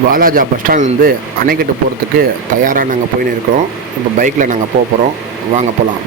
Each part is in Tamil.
வாலாஜா பஸ் ஸ்டாண்ட்லேருந்து அணைக்கட்டு போகிறதுக்கு தயாராக நாங்கள் போயின்னு இருக்கோம் இப்போ பைக்கில் நாங்கள் போக போகிறோம். வாங்க போகலாம்.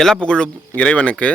எல்லா புகழும் இறைவனுக்கு.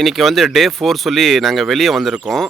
இன்றைக்கி வந்து டே ஃபோர் சொல்லி நாங்கள் வெளியே வந்திருக்கோம்.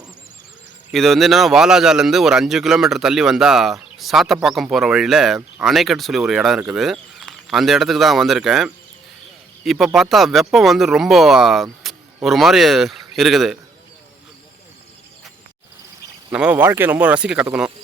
இது வந்து என்னன்னா வாலாஜாலேருந்து ஒரு அஞ்சு கிலோமீட்டர் தள்ளி வந்தால் சாத்தப்பாக்கம் போகிற வழியில் அணைக்கட்டு சொல்லி ஒரு இடம் இருக்குது. அந்த இடத்துக்கு தான் வந்திருக்கேன். இப்போ பார்த்தா வெப்பம் வந்து ரொம்ப ஒரு மாதிரி இருக்குது. நம்ம வாழ்க்கையை ரொம்ப ரசிக்க கற்றுக்கணும்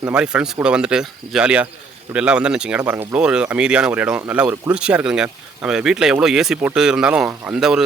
இந்த மாதிரி ஃப்ரெண்ட்ஸ் கூட வந்துட்டு ஜாலியாக இப்படி எல்லாம் வந்து நினச்சிங்க இடம் பாருங்கள் இவ்வளோ ஒரு அமைதியான ஒரு இடம் நல்லா ஒரு குளிர்ச்சியாக இருக்குதுங்க. நம்ம வீட்டில் எவ்வளோ ஏசி போட்டு இருந்தாலும் அந்த ஒரு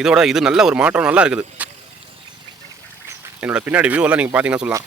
இதோட இது நல்ல ஒரு மாற்றம் நல்லா இருக்குது. என்னோட பின்னாடி வியூவெல்லாம் நீங்கள் பார்த்தீங்கன்னா சொல்லலாம்.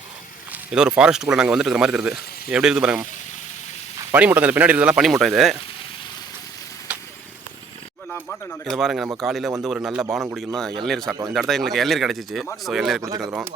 ஏதோ ஒரு ஃபாரஸ்ட்டுக்குள்ளே நாங்கள் வந்துட்டு இருக்கிற மாதிரி இருக்குது எப்படி இருக்குது பாருங்கள் பனி இந்த பின்னாடி இருக்கிறதெல்லாம் பனிமூட்டம் இது. இது பாருங்க நம்ம காலையில் வந்து ஒரு நல்ல பானம் குடிக்கணும்னா இளநீர் சாப்பிட்டோம். இந்த இடத்துல எங்களுக்கு இளநீர் கிடச்சிச்சு. ஸோ இளநீர் குடிச்சிட்டு இருக்கிறோம்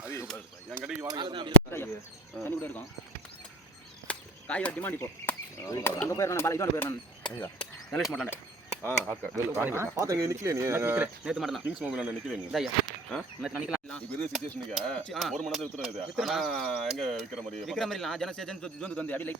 தண்ணி கூட இருக்கும் காய் டிமாண்ட் இப்போ அங்கே போயிருக்கான் பால இதோட போயிருக்கான் நலேஷ் மாட்டாண்ட பாத்தங்க நிக்கல நீ. நேற்று மாட்டான் கிங்ஸ் நிக்கல நீ. இப்ப இருக்க சிச்சுவேஷனுக்கு ஆ. ஒரு மணி நேரத்துல வித்துறோம் இது. எங்க விக்கிற மாதிரி? மாதிரி நான் ஜன சேஜன் ஜோந்து வந்து அப்படி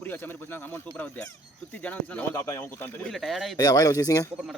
குறி வச்ச மாதிரி போச்சுன்னா அமௌண்ட் சூப்பராக வருது சுற்றி ஜனம் எவன் வந்துச்சுன்னா சாப்பிட்டா எவன் குத்தான் தெரியும் முடியல டயர்டாக ஐயா வாயில் வச்சுங்க. அவருக்கு பண்ணுமா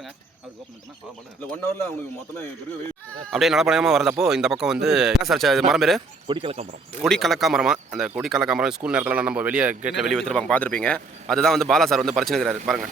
இல்ல ஹவர்ல அவனுக்கு மொத்தமே பெரிய அப்படியே நடப்படையாமல் வரதப்போ இந்த பக்கம் வந்து என்ன சார் இது மரம் பேர்? கொடி கலக்கம்பரம் கொடி கலக்கா மரமா? அந்த கொடி கலக்கா மரம் ஸ்கூல் நேரத்தில் நம்ம வெளியே கேட்டில் வெளியே வச்சிருப்பாங்க பார்த்துருப்பீங்க. அதுதான் வந்து பாலா சார் வந்து பறிச்சுக்கிறாரு பாருங்க.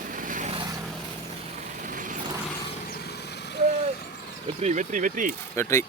வெற்றி வெற்றி வெற்றி. வெற்றி.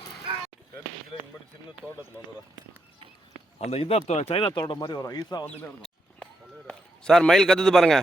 அந்த இந்த தோ- சைனா தோட்டம் மாதிரி வரும். ஈஸா வந்துட்டே இருக்கும். சார் மயில் கத்துது பாருங்க.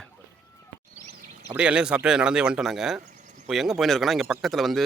அப்படியே எல்லாம் சாப்பிட்டு நடந்தே வந்துட்டோம் நாங்கள் இப்போ எங்கே போயின்னு இருக்கோம்னா இங்கே பக்கத்தில் வந்து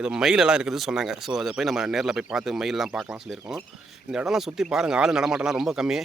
ஏதோ மயிலெல்லாம் இருக்குதுன்னு சொன்னாங்க. ஸோ அதை போய் நம்ம நேரில் போய் பார்த்து மயிலெல்லாம் பார்க்கலாம் சொல்லியிருக்கோம். இந்த இடம்லாம் சுற்றி பாருங்கள் ஆள் நடமாட்டம்லாம் ரொம்ப கம்மி.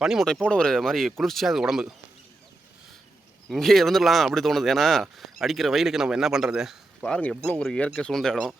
பனிமூட்டை இப்போ ஒரு மாதிரி குளிர்ச்சியாக உடம்பு. இங்கே இருந்துடலாம் அப்படி தோணுது. ஏன்னா அடிக்கிற வெயிலுக்கு நம்ம என்ன பண்ணுறது பாருங்கள் எவ்வளோ ஒரு இயற்கை சூழ்ந்த இடம்.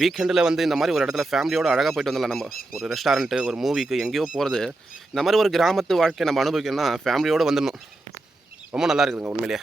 வீக்கெண்டில் வந்து இந்த மாதிரி ஒரு இடத்துல ஃபேமிலியோடு அழகாக போயிட்டு வந்துடலாம் நம்ம. ஒரு ரெஸ்டாரண்ட்டு ஒரு மூவிக்கு எங்கேயோ போகிறது இந்த மாதிரி ஒரு கிராமத்து வாழ்க்கையை நம்ம அனுபவிக்கணும்னா ஃபேமிலியோடு வந்துடணும். ரொம்ப நல்லா இருக்குதுங்க உண்மையிலேயே.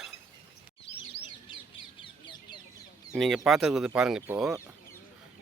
நீங்கள் பார்த்துருக்குறது பாருங்கள் இப்போது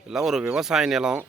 எல்லாம் ஒரு விவசாய நிலம்.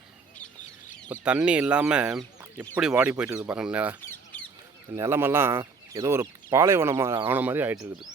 இப்போ தண்ணி இல்லாமல் எப்படி வாடி போயிட்டு இருக்குது பாருங்கள் நில நிலமெல்லாம் ஏதோ ஒரு பாலைவனமாக ஆன மாதிரி ஆகிட்டு இருக்குது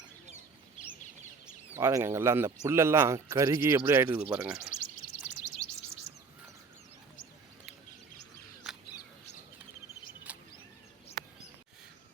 பாருங்க எங்கெல்லாம் அந்த புல்லெல்லாம் கருகி எப்படி ஆகிட்டு இருக்குது பாருங்கள்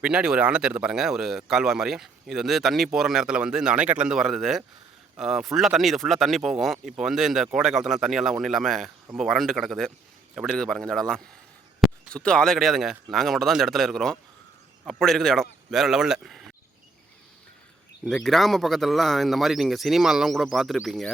பின்னாடி ஒரு அணை தெரியுது பாருங்கள் ஒரு கால்வாய் மாதிரி. இது வந்து தண்ணி போகிற நேரத்தில் வந்து இந்த அணைக்கட்டிலேருந்து வர்றது ஃபுல்லாக தண்ணி இது ஃபுல்லாக தண்ணி போகும். இப்போ வந்து இந்த கோடை காலத்துலாம் தண்ணியெல்லாம் ஒன்றும் இல்லாமல் ரொம்ப வறண்டு கிடக்குது. எப்படி இருக்குது பாருங்கள் இந்த இடம்லாம். சுற்று ஆளே கிடையாதுங்க. நாங்கள் மட்டும் தான் இந்த இடத்துல இருக்கிறோம். அப்படி இருக்குது இடம். வேறு லெவலில் இந்த கிராம பக்கத்துலலாம் இந்த மாதிரி நீங்கள் சினிமாலெலாம் கூட பார்த்துருப்பீங்க.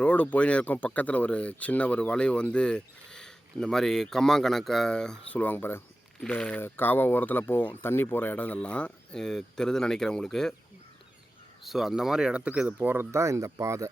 ரோடு போயின்னு இருக்கும் பக்கத்தில் ஒரு சின்ன ஒரு வளைவு வந்து இந்த மாதிரி கம்மாங்கணக்க சொல்லுவாங்க பாரு. இந்த காவா ஓரத்தில் போகும் தண்ணி போகிற இடம் இதெல்லாம் தெரிதுன்னு நினைக்கிறேன் உங்களுக்கு. ஸோ அந்த மாதிரி இடத்துக்கு இது போகிறது தான் இந்த பாதை.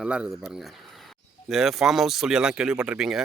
நல்லா இருக்குது பாருங்கள் இந்த ஃபார்ம் ஹவுஸ் சொல்லியெல்லாம் கேள்விப்பட்டிருப்பீங்க.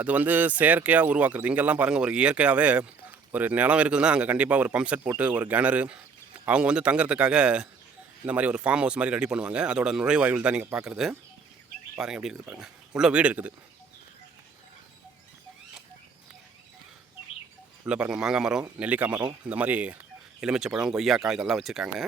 அது வந்து செயற்கையாக உருவாக்குறது. இங்கெல்லாம் பாருங்கள் ஒரு இயற்கையாகவே ஒரு நிலம் இருக்குதுன்னா அங்கே கண்டிப்பாக ஒரு பம்ப் செட் போட்டு ஒரு கிணறு அவங்க வந்து தங்குறதுக்காக இந்த மாதிரி ஒரு ஃபார்ம் ஹவுஸ் மாதிரி ரெடி பண்ணுவாங்க. அதோட நுழைவாயுள் தான் நீங்கள் பார்க்குறது. பாருங்கள் எப்படி இருக்குது பாருங்கள் உள்ளே வீடு இருக்குது. உள்ளே பாருங்கள் மாங்காய் மரம் நெல்லிக்காய் மரம் இந்த மாதிரி எலுமிச்சப்பழம் கொய்யாக்காய் இதெல்லாம் வச்சுருக்காங்க.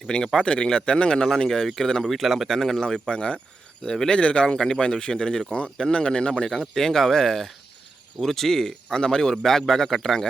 இப்போ நீங்கள் பார்த்துருக்கிறீங்களா தென்னங்கண்ணெல்லாம் நீங்கள் விற்கிறது நம்ம வீட்டிலலாம் போய் தென்னங்கண்ணெலாம் விற்பாங்க வில்லேஜில் இருக்கிறவங்க கண்டிப்பாக இந்த விஷயம் தெரிஞ்சிருக்கும். தென்னங்கன்று என்ன பண்ணியிருக்காங்க தேங்காவை உரித்து அந்த மாதிரி ஒரு பேக் பேக்காக கட்டுறாங்க.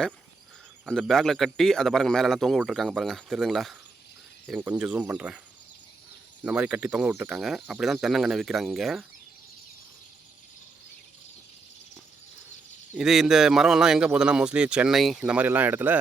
அந்த பேக்கில் கட்டி அதை பாருங்கள் மேலெல்லாம் தொங்க விட்ருக்காங்க பாருங்கள் தெரியுதுங்களா? இருங்க கொஞ்சம் ஜூம் பண்ணுறேன் இந்த மாதிரி கட்டி தொங்க விட்ருக்காங்க அப்படி தான் தென்னங்கண்ணை விற்கிறாங்க இங்கே. இது இந்த மரம்லாம் எங்கே போகுதுன்னா மோஸ்ட்லி சென்னை இந்த மாதிரி எல்லாம் இடத்துல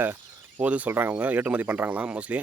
போகுது சொல்கிறாங்க அவங்க ஏற்றுமதி பண்ணுறாங்களாம் மோஸ்ட்லி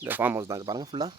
இந்த ஃபார்ம் ஹவுஸ் தான் இது பாருங்கள் ஃபுல்லாக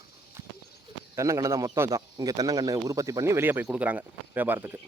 தென்னங்கன்று தான் மொத்தம் இதுதான் இங்கே தென்னங்கன்று உற்பத்தி பண்ணி வெளியே போய் கொடுக்குறாங்க வியாபாரத்துக்கு.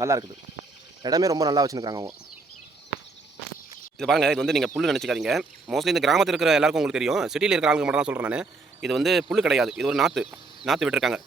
நல்லா இருக்குது. இடமே ரொம்ப நல்லா வச்சுருக்காங்க அவங்க. இது பாருங்க இது வந்து நீங்கள் புல் நினச்சிக்காதீங்க. மோஸ்ட்லி இந்த கிராமத்தில் இருக்கிற எல்லாருக்கும் உங்களுக்கு தெரியும். சிட்டியில் இருக்கிற ஆளுங்க மட்டும் தான் சொல்கிறேன் நான். இது வந்து புல் கிடையாது. இது ஒரு நாற்று நாற்று விட்டுருக்காங்க.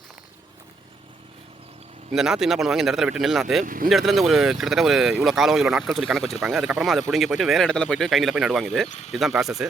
இந்த நாற்று என்ன பண்ணுவாங்க? இந்த இடத்துல விட்டு நெல் நாற்று இந்த இடத்துல இருந்து ஒரு கிட்டத்தட்ட ஒரு இவ்வளோ காலம் இவ்வளோ நாட்கள் சொல்லி கணக்கு வச்சிருப்பாங்க. அதுக்கப்புறமா அதை பிடுங்கி போயிட்டு வேறு இடத்துல போயிட்டு கைனியில் போய் நடுவாங்க இது. இதுதான் ப்ராசஸ்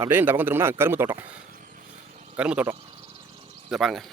அப்படியே இந்த பக்கம் திரும்பினா கரும்பு தோட்டம். கரும்பு தோட்டம். இதை பாருங்கள்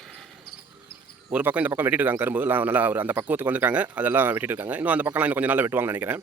ஒரு பக்கம் இந்த பக்கம் வெட்டிட்டு இருக்காங்க கரும்பு. எல்லாம் நல்லா ஒரு அந்த பக்குவத்துக்கு வந்திருக்காங்க. அதெல்லாம் வெட்டிட்டு இருக்காங்க. இன்னும் அந்த பக்கம்லாம் இன்னும் கொஞ்சம் நல்லா வெட்டுவாங்கன்னு நினைக்கிறேன்.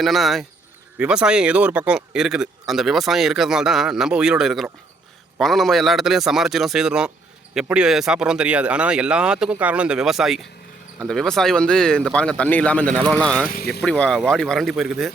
என்னென்னா விவசாயம் ஏதோ ஒரு பக்கம் இருக்குது. அந்த விவசாயம் இருக்கிறதுனால தான் நம்ம உயிரோடு இருக்கிறோம். பணம் நம்ம எல்லா இடத்துலையும் சமாளிச்சிடும் செய்துடுறோம். எப்படி சாப்பிட்றோம் தெரியாது. ஆனால் எல்லாத்துக்கும் காரணம் இந்த விவசாயி. அந்த விவசாயி வந்து இந்த பாருங்கள் தண்ணி இல்லாமல் இந்த நிலம்லாம் எப்படி வா வாடி வறண்டி போயிருக்குது.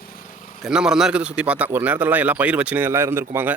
தென்னை மரம் தான் இருக்குது சுற்றி பார்த்தா. ஒரு நேரத்துலலாம் எல்லாம் பயிர் வச்சுன்னு எல்லாம் இருந்திருக்குமாங்க.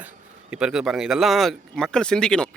இப்போ இருக்குது பாருங்கள் இதெல்லாம் மக்கள் சிந்திக்கணும்.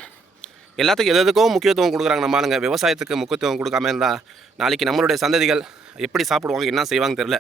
எல்லாத்துக்கும் எது முக்கியத்துவம் கொடுக்குறாங்க நம்ம ஆளுங்க. விவசாயத்துக்கு முக்கியத்துவம் கொடுக்காம இருந்தால் நாளைக்கு நம்மளுடைய சந்ததிகள் எப்படி சாப்பிடுவாங்க என்ன செய்வாங்க தெரில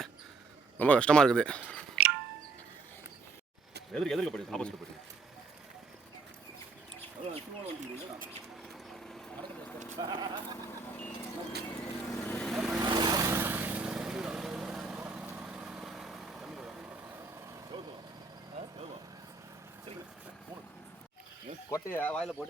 ரொம்ப கஷ்டமாக இருக்குது. எதிர்க்க எதிர்க்க ஆப்போசிட் படி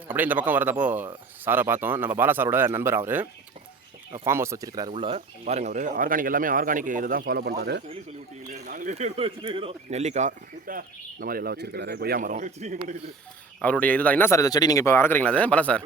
அப்படியே இந்த பக்கம் வரதப்போ சாரை பார்த்தோம். நம்ம பாலா சாரோட நண்பர் அவர். ஃபார்ம் ஹவுஸ் வச்சிருக்காரு உள்ள. பாருங்க அவர். ஆர்கானிக் எல்லாமே ஆர்கானிக் இதுதான் ஃபாலோ பண்ணுறாரு நெல்லிக்காய். இந்த மாதிரி எல்லாம் வச்சிருக்காரு கொய்யா மரம். அவருடைய இதுதான். என்ன சார் இது செடி நீங்கள் இப்போ அறக்குறீங்களா அது? பாலா சார்.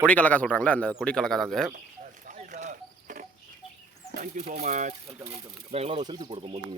கொடி கலக்கா சொல்கிறாங்களே அந்த கொடி கலக்கா தான் அது. Thank you so much welcome welcome எங்களோட ஒரு செல்ஃபி போடுப்போம் போது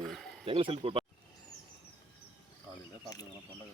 எங்களை செல்ஃபி போடுப்பா காலையில் சாப்பிடுங்க தொண்டை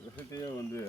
விவசாயத்தையே வந்து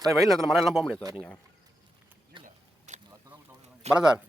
சார் வெயில் நேரத்தில் மழையெல்லாம் போக முடியாது சார் நீங்கள் பாலா சார்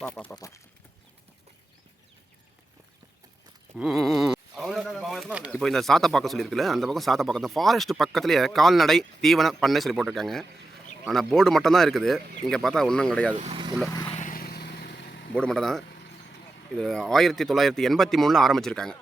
பா பா பா பா ம் இப்போ இந்த சாத்தப்பாக்கம் சொல்லியிருக்குல்ல அந்த பக்கம் சாத்தப்பாக்கம் இந்த ஃபாரஸ்ட் பக்கத்துலேயே கால்நடை தீவன பண்ணை சொல்லி போட்டிருக்காங்க. ஆனால் போர்டு மட்டும் தான் இருக்குது. இங்கே பார்த்தா ஒன்றும் கிடையாது. உள்ள. போர்டு மட்டும் தான். இது ஆயிரத்தி தொள்ளாயிரத்தி எண்பத்தி மூணில் ஆரம்பிச்சிருக்காங்க.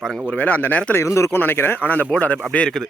பாருங்கள் ஒரு வேளை அந்த நேரத்தில் இருந்திருக்கும்னு நினைக்கிறேன். ஆனால் அந்த போர்டு அப்படியே இருக்குது.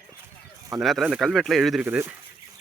அந்த நேரத்தில் இந்த கல்வெட்டில் எழுதியிருக்குது.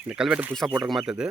இந்த கல்வெட்டு புதுசாக போட்டிருக்க மாதிரி தெரியுது.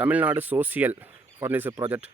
Tamil Nadu social furniture project.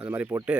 அது மாதிரி போட்டு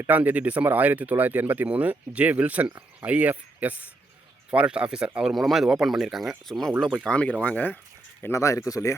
எட்டாம் தேதி டிசம்பர் ஆயிரத்தி தொள்ளாயிரத்தி எண்பத்தி மூணு J Wilson IFS forest officer. அவர் மூலமாக இது ஓப்பன் பண்ணியிருக்காங்க. சும்மா உள்ளே போய் காமிக்கிறவாங்க என்ன தான் இருக்குது சொல்லி.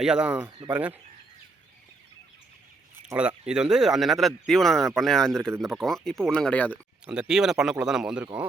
ஐயா தான் பாருங்கள் அவ்வளோதான் இது வந்து அந்த நேரத்தில் தீவன பண்ணையாக இருந்திருக்குது இந்த பக்கம். இப்போ ஒன்றும் கிடையாது. அந்த தீவன பண்ணக்குள்ளே தான் நம்ம வந்திருக்கோம்.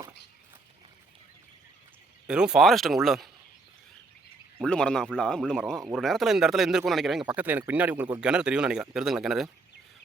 வெறும் ஃபாரஸ்ட்டுங்க உள்ள முள் மரம் தான் ஃபுல்லாக முள் மரம். ஒரு நேரத்தில் இந்த இடத்துல இருந்திருக்கும்னு நினைக்கிறேன். எங்கள் பக்கத்தில் எனக்கு பின்னாடி உங்களுக்கு ஒரு கிணறு தெரியும்னு நினைக்கிறேன். தெரியுதுங்களா கிணறு?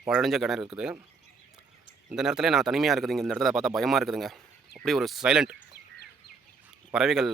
பழஞ்ச கிணறு இருக்குது. இந்த நேரத்தில் நான் தனிமையாக இருக்குதுங்க இந்த இடத்துல பார்த்தா பயமாக இருக்குதுங்க. அப்படி ஒரு சைலண்ட் பறவைகள்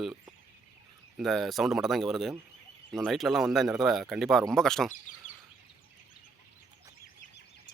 இந்த சவுண்டு மட்டும் தான் இங்கே வருது. இன்னும் நைட்லலாம் வந்தால் இந்த இடத்துல கண்டிப்பாக ரொம்ப கஷ்டம்.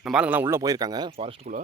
நம்ம ஆளுங்கெல்லாம் உள்ளே போயிருக்காங்க ஃபாரஸ்ட்டுக்குள்ளே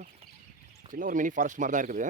சின்ன ஒரு மினி ஃபாரஸ்ட் மாதிரி தான் இருக்குது.